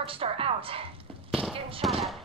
Arcstar out. Getting shot at.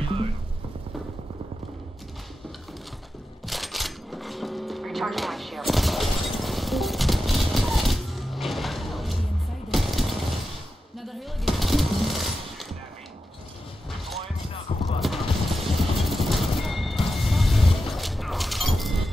Reload. Recharging my shield. Another hooligan. Shooting at me. Deploying me knuckle cluster.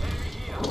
Enemy here.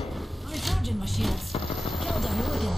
Recharging my shields. Killed a hooligan.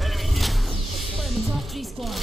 Enemy here. One of top three squads.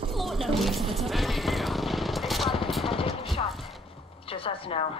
Floating our way to the top. Enemy here. Now.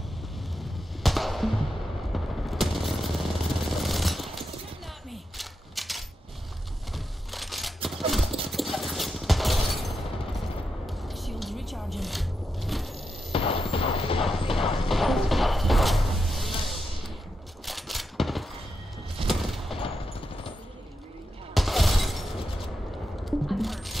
Shooting at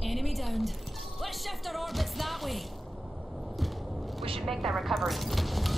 Enemy downed. Let's shift our orbits that way. We should make that recovery.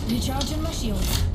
Recharging my shields.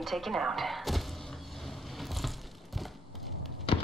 enemy taken out.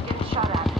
Getting shot at.